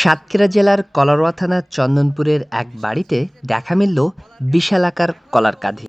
সাতক্ষীরা জেলার কলারোয়া থানার চন্দনপুরের এক বাড়িতে দেখা মিলল বিশাল আকার কলার কাঁধি।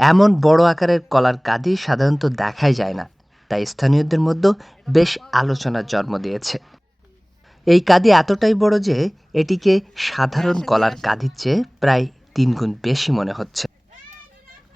এমন বড় আকারের কলার কাঁধি সাধারণত দেখাই যায় না, তাই স্থানীয়দের মধ্যে বেশ আলোচনার জন্ম দিয়েছে। এই কাঁদি এতটাই বড় যে এটিকে সাধারণ কলার কাঁধির চেয়ে প্রায় তিন গুণ বেশি মনে হচ্ছে।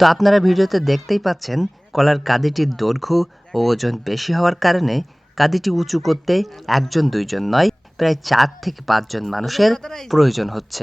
তো আপনারা ভিডিওতে দেখতেই পাচ্ছেন, কলার কাঁদিটির দৈর্ঘ্য ও ওজন বেশি হওয়ার কারণে কাঁদিটি উঁচু করতে একজন, দুইজন নয় প্রায় চার থেকে পাঁচজন মানুষের প্রয়োজন হচ্ছে।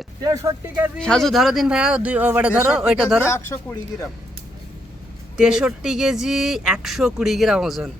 সাজু ধরো দিন ভাইয়া দুই ওবারে ধরো ওইটা ধরো। একশো কুড়ি গ্রাম। তেষট্টি কেজি একশো কুড়ি গ্রাম ওজন।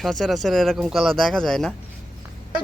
সচরাচর এরকম কলা দেখা যায় না।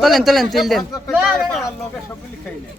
তোলেন তোলেন তুল দেন। পাড়ার লোকে সবগুলি খাই না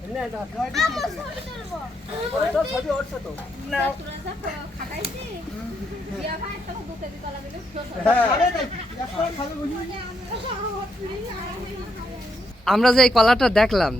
আমরা যে এই কলাটা দেখলাম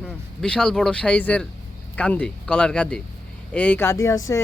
বিশাল বড় সাইজের কান্দি কলার কান্দি। এই কাঁদি আছে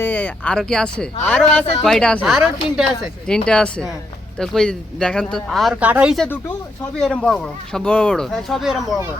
আরও কি আছে? আরও আছে কয়টা আছে? আরও তিনটে আছে। তিনটা আছে। হ্যাঁ। তো কই দেখান তো। আর কাটা হয়েছে দুটো সবই এরম বড় বড়। সব বড় বড়? হ্যাঁ সবই এরম বড় বড়।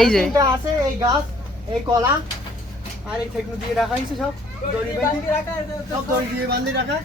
এই যে। তিনটা আছে এই গাছ এই কলা আর এই দিয়ে রাখা হয়েছে সব। দড়ি বান্ধি সব দড়ি দিয়ে রাখা।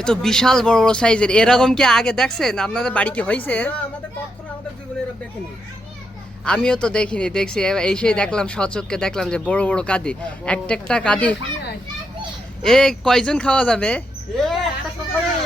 এ তো বিশাল বড় বড় সাইজের। এরকম কি আগে দেখছেন? আপনাদের বাড়ি কি হয়েছে আমিও তো দেখিনি দেখছি। এই সেই দেখলাম সচককে দেখলাম যে বড় বড় কাঁদি। একটা একটা কাঁদি। এ কয়জন খাওয়া যাবে?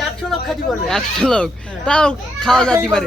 একশো লোক লোক? তাও খাওয়া যেতে পারে।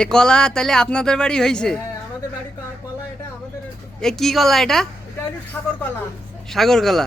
এ কলা তাহলে আপনাদের বাড়ি হয়েছে এ কি কলা এটা? সাগর কলা।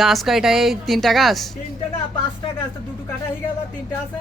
গাছ কয়টা? এই তিনটা গাছ? তিনটা না পাঁচটা গাছ দুটো কাটা হয়ে গেল তিনটা আছে।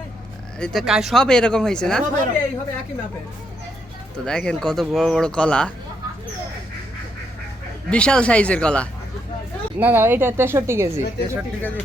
এটা কা- সব এরকম হয়েছে না? তো দেখেন কত বড় বড় কলা। বিশাল সাইজের কলা। না না এটা তেষট্টি কেজি। কেজি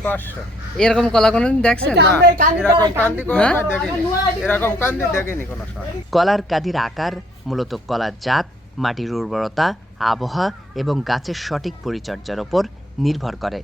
এরকম কলা কোনোদিন দেখছেন? হ্যাঁ? কখনো দেখিনি এরকম কান্দি দেখিনি কোনো সময় কলার কাঁদির আকার মূলত কলার জাত মাটির উর্বরতা আবহাওয়া এবং গাছের সঠিক পরিচর্যার ওপর নির্ভর করে।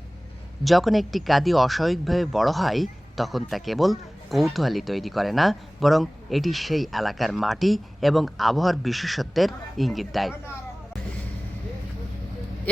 যখন একটি কাঁদি অস্বাভাবিকভাবে বড় হয় তখন তা কেবল কৌতূহলী তৈরি করে না বরং এটি সেই এলাকার মাটি এবং আবহাওয়ার বিশেষত্বের ইঙ্গিত দেয়।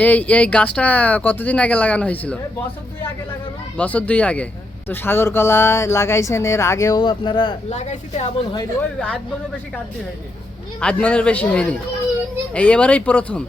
এই এই গাছটা কতদিন আগে লাগানো হয়েছিল? বছর দুই আগে। তো সাগর কলা লাগাইছেন এর আগেও আপনারা? লাগাইছি তো এমন হয়নি ওই বেশি কাটতে হয়নি। আজমানের বেশি হয়নি। এই এবারেই প্রথম।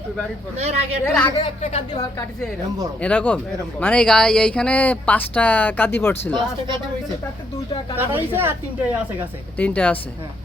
এর আগে এর আগে একটা কাটতে ভাগ কাটিছে এরকম মানে এইখানে পাঁচটা কাদি পড়ছিল আছে তিনটা আছে। হ্যাঁ।